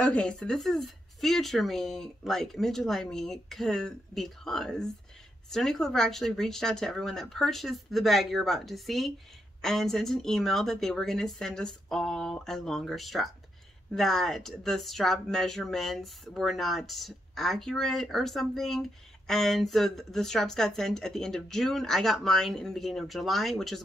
Okay, so this is future me, like mid-July me, cause, because Stoney Clover actually reached out to everyone that purchased the bag you're about to see and sent an email that they were going to send us all a longer strap. That the strap measurements were not accurate or something. And so the straps got sent at the end of June. I got mine in the beginning of July, which is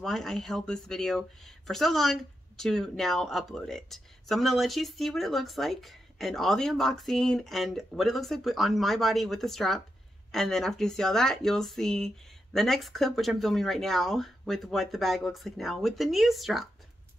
why I held this video for so long to now upload it. So I'm going to let you see what it looks like and all the unboxing and what it looks like on my body with the strap. And then after you see all that, you'll see the next clip, which I'm filming right now, with what the bag looks like now with the new strap.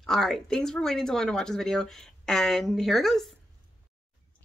All right, thanks for waiting so long to watch this video, and here it goes.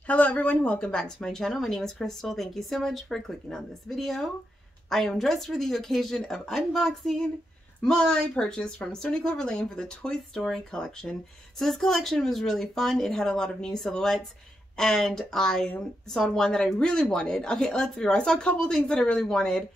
Hello everyone, welcome back to my channel. My name is Crystal. Thank you so much for clicking on this video. I am dressed for the occasion of unboxing my purchase from Stoney Clover Lane for the Toy Story collection. So this collection was really fun. It had a lot of new silhouettes and I saw one that I really wanted. Okay, let's be real. I saw a couple things that I really wanted,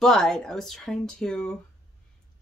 but I was trying to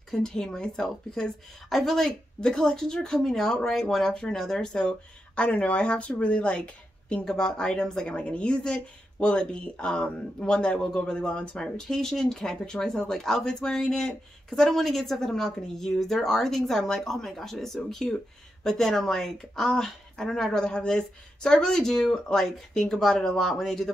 contain myself because I feel like the collections are coming out, right, one after another. So I don't know. I have to really like think about items like, am I going to use it? Will it be um, one that will go really well into my rotation? Can I picture myself like outfits wearing it? Because I don't want to get stuff that I'm not going to use. There are things I'm like, oh my gosh, it is so cute. But then I'm like, ah, I don't know, I'd rather have this. So I really do like think about it a lot when they do the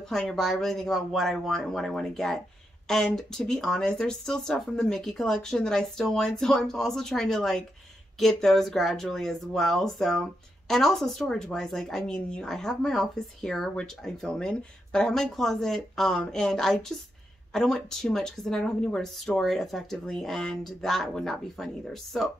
plan your buy. I really think about what I want and what I want to get. And to be honest, there's still stuff from the Mickey collection that I still want. So I'm also trying to like get those gradually as well. So and also storage wise, like, I mean, you, I have my office here, which I film in, but I have my closet, um, and I just, I don't want too much because then I don't have anywhere to store it effectively, and that would not be fun either. So,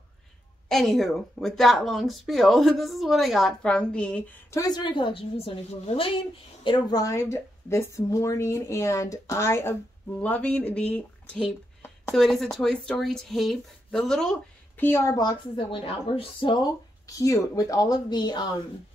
anywho, with that long spiel, this is what I got from the Toy Story collection from Stoney Clover Lane. It arrived this morning, and I am loving the tape. So it is a Toy Story tape. The little PR boxes that went out were so cute with all of the, um,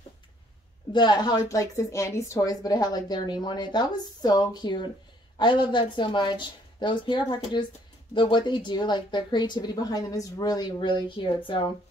the, how it like says Andy's Toys, but it had like their name on it. That was so cute. I love that so much. Those PR packages, the what they do, like the creativity behind them is really, really cute. So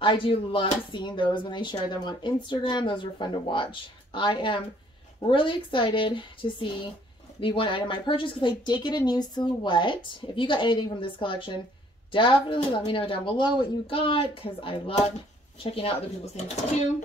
I do love seeing those when they share them on Instagram. Those are fun to watch. I am really excited to see the one item I purchased because I did get a new silhouette. If you got anything from this collection, definitely let me know down below what you got because I love checking out other people's things too.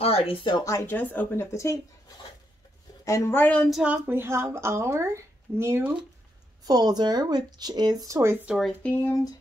Alrighty, so I just opened up the tape. And right on top, we have our new folder, which is Toy Story themed.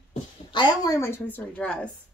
I am wearing my Toy Story dress.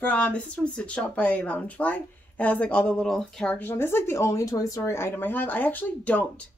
From This is from Stitch Shop by Loungefly. It has like all the little characters on. This is like the only Toy Story item I have. I actually don't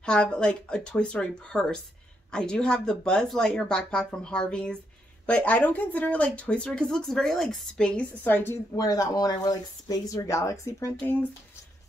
have like a Toy Story purse. I do have the Buzz Lightyear backpack from Harvey's. But I don't consider it like Toy Story because it looks very like space. So I do wear that one when I wear like space or galaxy print things.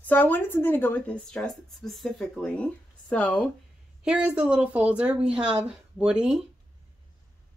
So I wanted something to go with this dress specifically. So here is the little folder. We have Woody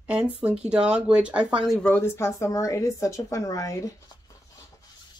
and Slinky Dog, which I finally rode this past summer. It is such a fun ride.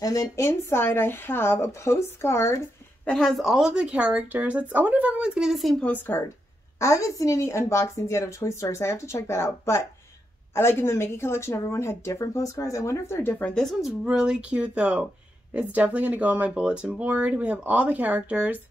And then inside I have a postcard that has all of the characters. It's, I wonder if everyone's getting the same postcard. I haven't seen any unboxings yet of Toy Story, so I have to check that out. But I like in the Mickey collection, everyone had different postcards. I wonder if they're different. This one's really cute though. It's definitely going to go on my bulletin board. We have all the characters.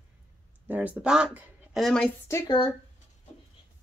There's the back. And then my sticker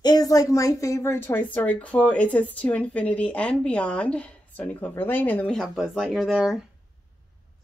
is like my favorite Toy Story quote. It says to infinity and beyond, Stoney Clover Lane. And then we have Buzz Lightyear there.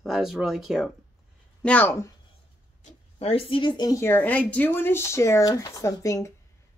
So that is really cute. Now, my receipt is in here. And I do want to share something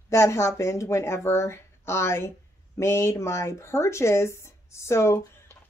that happened whenever I made my purchase. So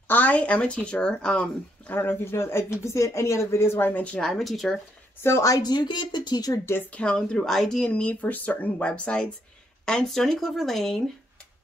I am a teacher. Um, I don't know if you've know if you've seen any other videos where I mentioned it. I'm a teacher. So I do get the teacher discount through ID and Me for certain websites. And Stoney Clover Lane,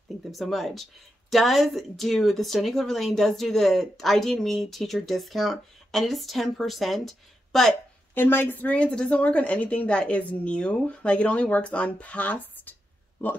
thank them so much, does do, the Stoney Clover Lane does do the ID and Me teacher discount. And it is 10%. But in my experience, it doesn't work on anything that is new. Like it only works on past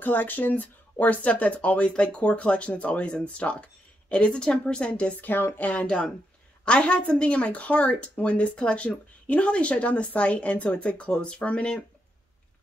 collections or stuff that's always like core collection that's always in stock. It is a 10% discount and um, I had something in my cart when this collection, you know how they shut down the site and so it's like closed for a minute?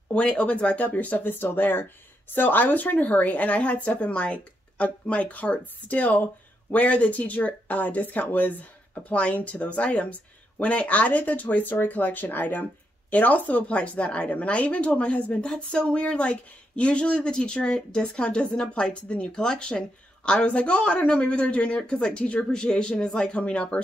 When it opens back up, your stuff is still there. So I was trying to hurry and I had stuff in my uh, my cart still where the teacher uh, discount was applying to those items, when I added the Toy Story collection item, it also applied to that item. And I even told my husband, that's so weird. Like, usually the teacher discount doesn't apply to the new collection. I was like, oh, I don't know. Maybe they're doing it because like teacher appreciation is like coming up or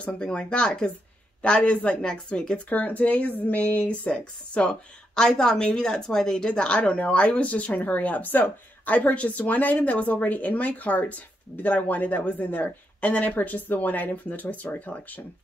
something like that. Because that is like next week. It's current. Today is May 6th. So I thought maybe that's why they did that. I don't know. I was just trying to hurry up. So I purchased one item that was already in my cart that I wanted that was in there. And then I purchased the one item from the Toy Story collection.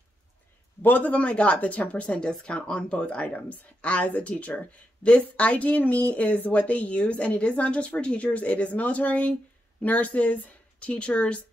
Both of them I got the 10% discount on both items as a teacher. This ID and Me is what they use and it is not just for teachers. It is military, nurses, teachers,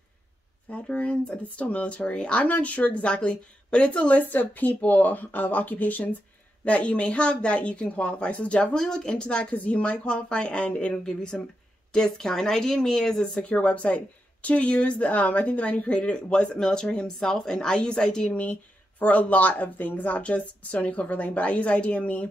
veterans, it's still military. I'm not sure exactly, but it's a list of people, of occupations that you may have that you can qualify. So definitely look into that because you might qualify and it'll give you some discount. And ID and Me is a secure website to use. Um, I think the man who created it was military himself, and I use ID and Me for a lot of things, not just Stoney Clover Lane, but I use ID and Me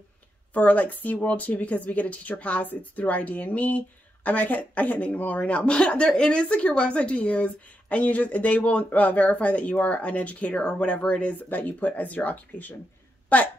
for like SeaWorld too because we get a teacher pass. It's through ID and Me. I mean, I can't, I can't name them all right now, but there, it is a secure website to use and you just, they will uh, verify that you are an educator or whatever it is that you put as your occupation. But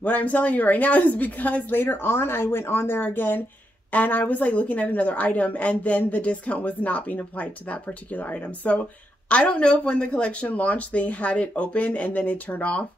what I'm telling you right now is because later on I went on there again and I was like looking at another item and then the discount was not being applied to that particular item. So I don't know if when the collection launched, they had it open and then it turned off.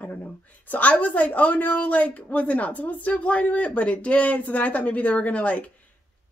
I don't know. So I was like, oh no, like, was it not supposed to apply to it? But it did. So then I thought maybe they were going to like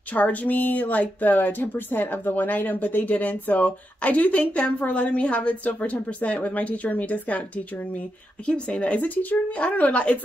charge me like the 10% of the one item, but they didn't. So I do thank them for letting me have it still for 10% with my teacher and me discount. Teacher and me. I keep saying that. Is it teacher and me? I don't know. It's,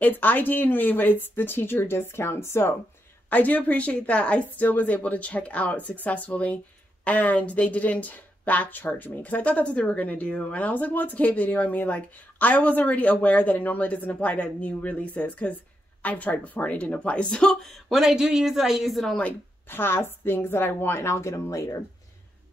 it's ID and me, but it's the teacher discount. So I do appreciate that I still was able to check out successfully and they didn't back charge me because I thought that's what they were going to do. And I was like, well, it's okay if they do. I mean, like, I was already aware that it normally doesn't apply to new releases because I've tried before and it didn't apply. So when I do use it, I use it on like past things that I want and I'll get them later.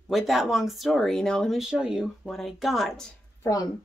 With that long story, now let me show you what I got from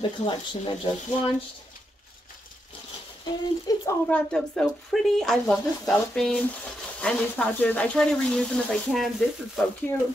the collection that just launched. And it's all wrapped up so pretty. I love the cellophane and these pouches. I try to reuse them if I can. This is so cute.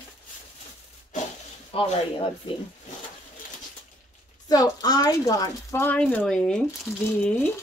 Alrighty, let's see. So I got finally the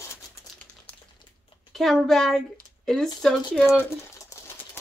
camera bag. It is so cute.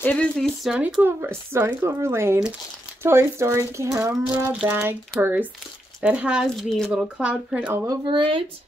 It is the Stoney Clover, Stoney Clover Lane Toy Story camera bag purse that has the little cloud print all over it.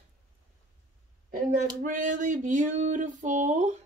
And that really beautiful,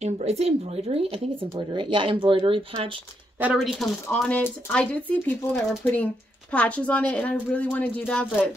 is it embroidery. I think it's embroidery. Yeah, embroidery patch that already comes on it. I did see people that were putting patches on it and I really want to do that, but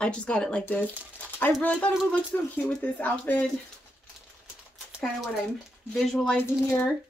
I just got it like this. I really thought it would look so cute with this outfit. It's kind of what I'm visualizing here.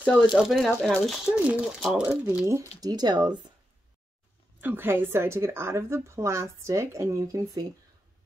So let's open it up and I will show you all of the details. Okay, so I took it out of the plastic and you can see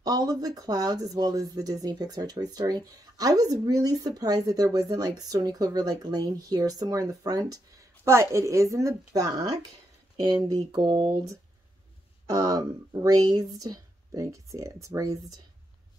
all of the clouds as well as the Disney Pixar Toy Story. I was really surprised that there wasn't like Stoney Clover like Lane here somewhere in the front, but it is in the back in the gold um, raised you can see it. It's raised.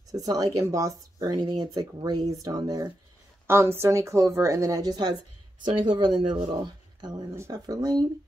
So it's not like embossed or anything. It's like raised on there. Um, Stoney Clover. And then it just has Stoney Clover and then the little Ellen like that for Lane.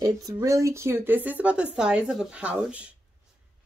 It's really cute. This is about the size of a pouch.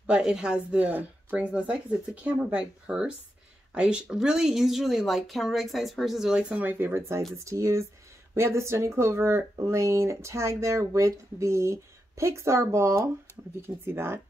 But it has the rings on the side because it's a camera bag purse. I really usually like camera bag size purses. They're like some of my favorite sizes to use. We have the Stoney Clover Lane tag there with the Pixar ball. if you can see that.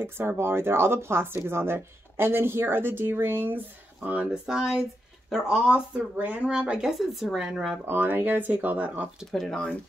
Pixar ball right there. All the plastic is on there. And then here are the D-rings on the sides. They're all saran wrap. I guess it's saran wrap on. I got to take all that off to put it on.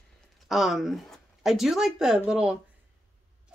Um, I do like the little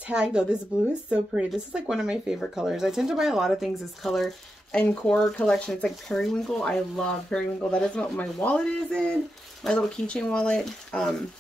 tag though. This blue is so pretty. This is like one of my favorite colors. I tend to buy a lot of things this color and core collection. It's like periwinkle. I love periwinkle. That is what my wallet is in. My little keychain wallet um,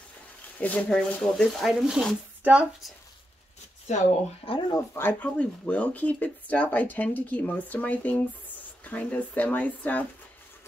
is in periwinkle. This item came stuffed so I don't know if I probably will keep it stuff. I tend to keep most of my things kind of semi stuff,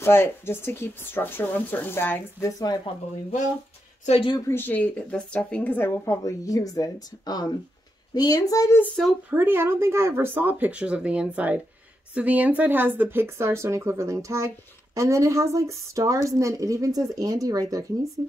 but just to keep structure on certain bags, this one I probably will. So I do appreciate the stuffing because I will probably use it. Um, the inside is so pretty. I don't think I ever saw pictures of the inside. So the inside has the Pixar Stoney Clover Lane tag. And then it has like stars. And then it even says Andy right there. Can you see?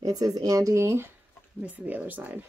It says Andy. Let me see the other side.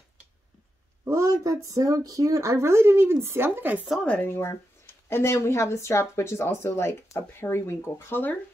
Look, that's so cute. I really didn't even see, I don't think I saw that anywhere. And then we have the strap, which is also like a periwinkle color.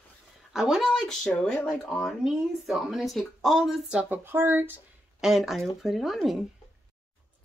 I want to like show it like on me. So I'm going to take all this stuff apart and I will put it on me.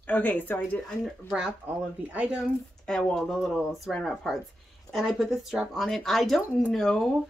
Okay, so I did unwrap all of the items and well, the little saran wrap parts and I put the strap on it. I don't know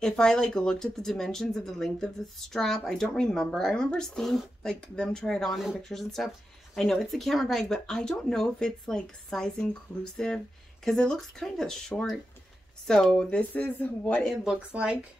if I like looked at the dimensions of the length of the strap. I don't remember. I remember seeing like them try it on in pictures and stuff. I know it's a camera bag, but I don't know if it's like size inclusive because it looks kind of short. So this is what it looks like.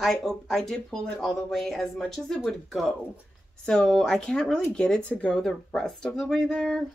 I, I did pull it all the way as much as it would go. So I can't really get it to go the rest of the way there.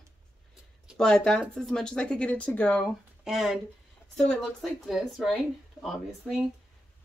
But that's as much as I could get it to go. And so it looks like this, right? Obviously.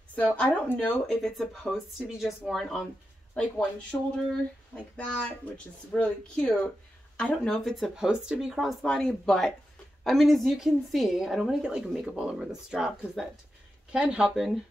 So I don't know if it's supposed to be just worn on like one shoulder like that, which is really cute. I don't know if it's supposed to be crossbody, but I mean, as you can see, I don't want to get like makeup all over the strap because that can happen.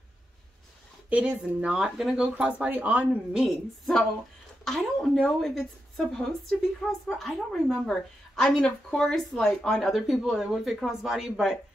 It is not going to go crossbody on me. So I don't know if it's supposed to be crossbody. I don't remember. I mean, of course, like on other people, it would fit crossbody, but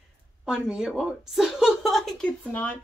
on me it won't. So like it's not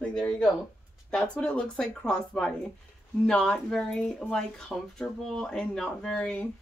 like there you go. That's what it looks like crossbody. Not very like comfortable and not very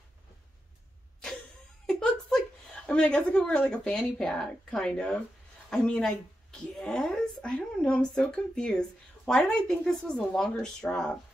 it looks like I mean I guess I could wear like a fanny pack kind of. I mean I guess I don't know. I'm so confused. Why did I think this was a longer strap?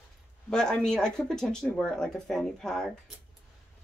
But I mean I could potentially wear it like a fanny pack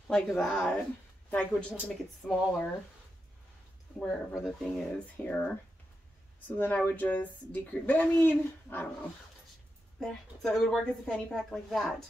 like that. I would just have to make it smaller wherever the thing is here. So then I would just decrease, but I mean, I don't know. There. So it would work as a fanny pack like that.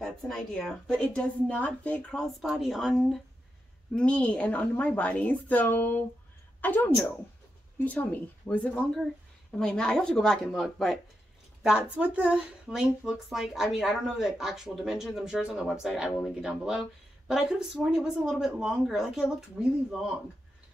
That's an idea. But it does not fit crossbody on me and on my body. So I don't know. You tell me. Was it longer? Am I mad? I have to go back and look, but that's what the length looks like. I mean, I don't know the actual dimensions. I'm sure it's on the website. I will link it down below. But I could have sworn it was a little bit longer. Like it looked really long.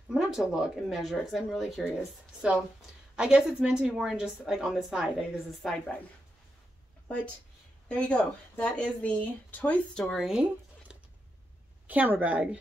I'm gonna have to look and measure it because I'm really curious. So I guess it's meant to be worn just like on the side, like as a side bag. But there you go. That is the Toy Story camera bag.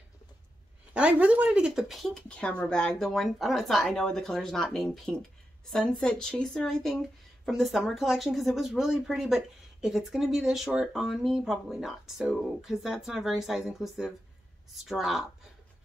And I really wanted to get the pink camera bag. The one, I don't know, it's not, I know the color's not named pink. Sunset Chaser, I think, from the summer collection because it was really pretty. But if it's going to be this short on me, probably not. So, because that's not a very size inclusive strap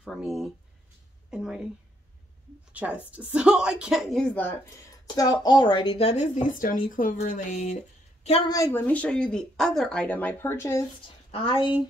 for me in my chest, so I can't use that. So, alrighty, that is the Stoney Clover Lane camera bag. Let me show you the other item I purchased. I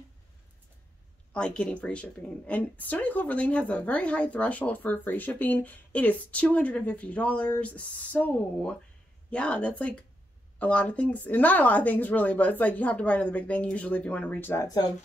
like getting free shipping. And Stoney Clover Lane has a very high threshold for free shipping. It is $250. So, yeah, that's like a lot of things. Not a lot of things, really, but it's like you have to buy another big thing usually if you want to reach that. So,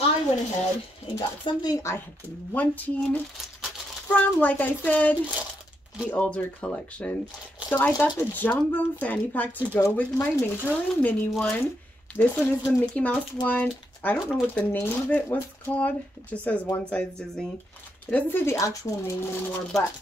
I went ahead and got something I had been wanting from, like I said, the older collection. So I got the jumbo fanny pack to go with my Majorly Mini one. This one is the Mickey Mouse one. I don't know what the name of it was called. It just says One Size Disney. It doesn't say the actual name anymore, but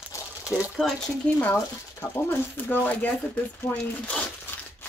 this collection came out a couple months ago, I guess, at this point.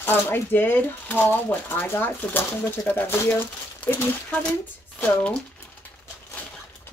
Um, I did haul what I got, so definitely go check out that video if you haven't. So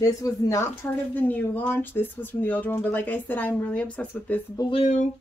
this was not part of the new launch. This was from the older one. But like I said, I'm really obsessed with this blue.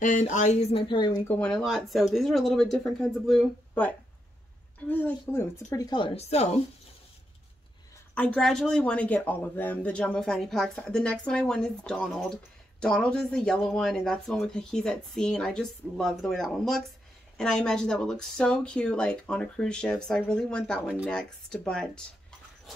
And I use my periwinkle one a lot. So these are a little bit different kinds of blue. But I really like blue. It's a pretty color. So I gradually want to get all of them. The jumbo fanny packs. The next one I want is Donald. Donald is the yellow one. And that's the one with He's at Sea. And I just love the way that one looks. And I imagine that would look so cute like on a cruise ship. So I really want that one next. But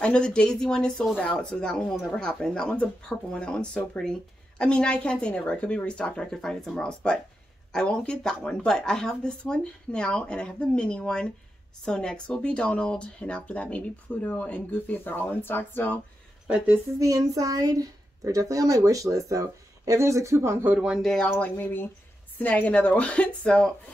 I know the Daisy one is sold out, so that one will never happen. That one's a purple one. That one's so pretty. I mean, I can't say never. It could be restocked or I could find it somewhere else, but I won't get that one. But I have this one now, and I have the mini one. So next will be Donald, and after that maybe Pluto and Goofy if they're all in stock still. But this is the inside. They're definitely on my wish list, so if there's a coupon code one day, I'll like maybe snag another one. So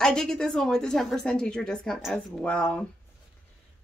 I did get this one with the 10% teacher discount as well.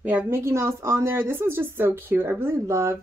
We have Mickey Mouse on there. This one's just so cute. I really love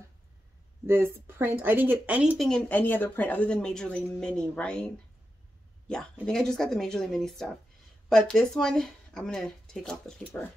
this print. I didn't get anything in any other print other than Majorly Mini, right? Yeah, I think I just got the Majorly Mini stuff. But this one, I'm going to take off the paper.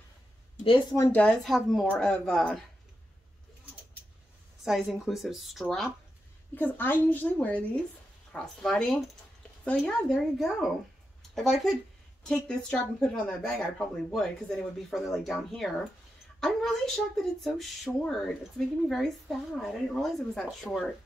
This one does have more of a size inclusive strap because I usually wear these crossbody. So yeah, there you go. If I could take this strap and put it on that bag, I probably would because then it would be further like down here. I'm really shocked that it's so short. It's making me very sad. I didn't realize it was that short.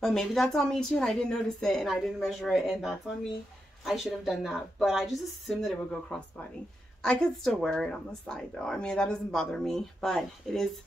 But maybe that's on me too and I didn't notice it and I didn't measure it and that's on me. I should have done that. But I just assumed that it would go crossbody. I could still wear it on the side though. I mean, that doesn't bother me, but it is,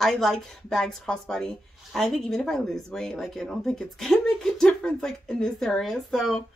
I like bags crossbody. And I think even if I lose weight, like I don't think it's to make a difference like in this area. So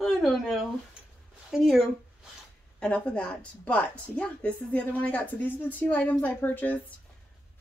I don't know. Anywho, enough of that. But yeah, this is the other one I got. So these are the two items I purchased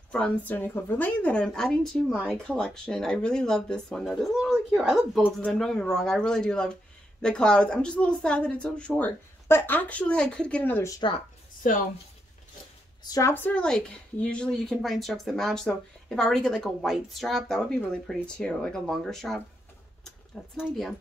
from Stoney Clover Lane that I'm adding to my collection. I really love this one though. This is really cute. I love both of them. Don't get me wrong. I really do love the clouds. I'm just a little sad that it's so short. But actually, I could get another strap. So straps are like, usually you can find straps that match. So if I were to get like a white strap, that would be really pretty too. Like a longer strap. That's an idea.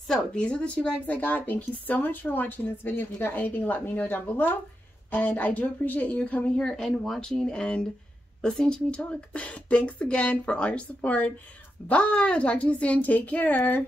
So these are the two bags I got. Thank you so much for watching this video. If you got anything, let me know down below. And I do appreciate you coming here and watching and listening to me talk. Thanks again for all your support. Bye. I'll talk to you soon. Take care.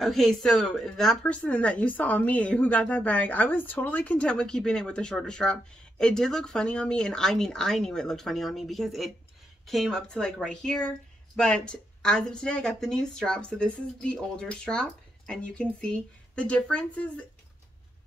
Okay, so that person that you saw me who got that bag, I was totally content with keeping it with the shorter strap. It did look funny on me, and I mean, I knew it looked funny on me because it came up to like right here. But as of today, I got the new strap. So this is the older strap, and you can see the difference is,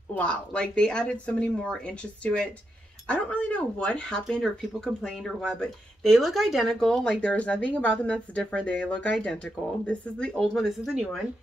wow, like they added so many more inches to it. I don't really know what happened or people complained or what, but they look identical. Like there's nothing about them that's different. They look identical. This is the old one. This is the new one.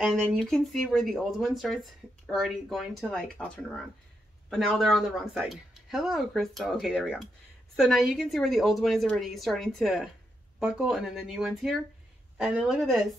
And then you can see where the old one starts already going to like, I'll turn around. But now they're on the wrong side. Hello, Crystal. Okay, there we go. So now you can see where the old one is already starting to buckle and then the new one's here. And then look at this.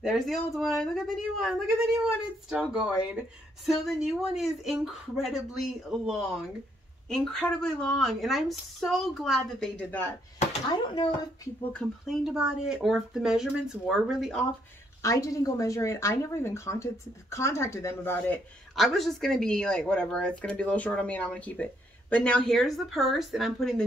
There's the old one. Look at the new one. Look at the new one. It's still going. So the new one is incredibly long. Incredibly long. And I'm so glad that they did that. I don't know if people complained about it or if the measurements were really off. I didn't go measure it. I never even contacted contacted them about it. I was just gonna be like, whatever, it's gonna be a little short on me and I'm gonna keep it. But now here's the purse and I'm putting the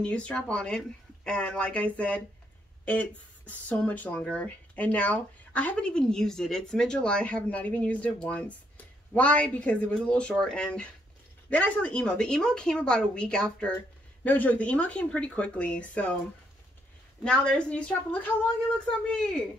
new strap on it. And like I said, it's so much longer. And now I haven't even used it. It's mid-July. I have not even used it once. Why? Because it was a little short. And then I saw the email. The email came about a week after. No joke. The email came pretty quickly. So now there's the new strap. Look how long it looks on me.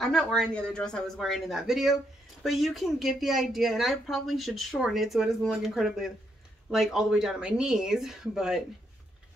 I'm not wearing the other dress I was wearing in that video, but you can get the idea. And I probably should shorten it so it doesn't look incredibly like all the way down to my knees, but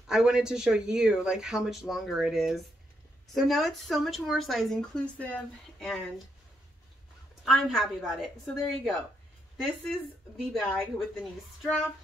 I wanted to show you like how much longer it is. So now it's so much more size inclusive and I'm happy about it. So there you go. This is the bag with the new strap.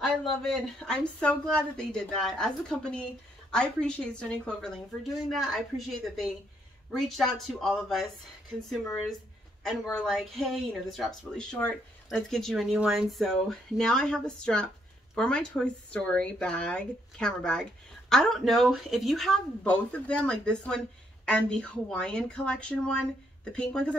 I love it. I'm so glad that they did that. As a company, I appreciate Stoney Clover Lane for doing that. I appreciate that they reached out to all of us consumers and were like, hey, you know, the strap's really short. Let's get you a new one. So now I have a strap for my Toy Story bag, camera bag. I don't know if you have both of them, like this one and the Hawaiian collection one, the pink one, because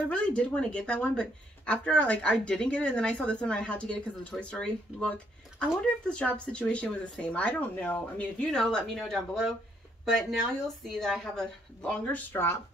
I really did want to get that one, but after like I didn't get it and then I saw this one I had to get it because of the Toy Story look. I wonder if this strap situation was the same. I don't know. I mean, if you know, let me know down below. But now you'll see that I have a longer strap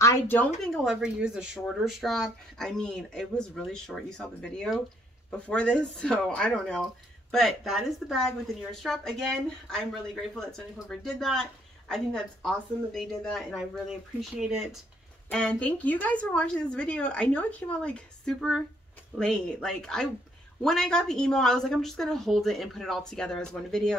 I don't think I'll ever use a shorter strap. I mean, it was really short. You saw the video before this, so I don't know. But that is the bag with the newer strap. Again, I'm really grateful that Stoney Clover did that. I think that's awesome that they did that, and I really appreciate it. And thank you guys for watching this video. I know it came out like super late. Like I, when I got the email, I was like, I'm just going to hold it and put it all together as one video.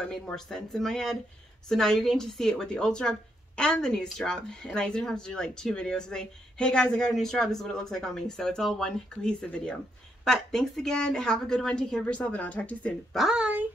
It made more sense in my head. So now you're getting to see it with the old strap and the new strap. And I didn't have to do like two videos to say, hey guys, I got a new strap. This is what it looks like on me. So it's all one cohesive video. But thanks again. Have a good one. Take care of yourself and I'll talk to you soon. Bye.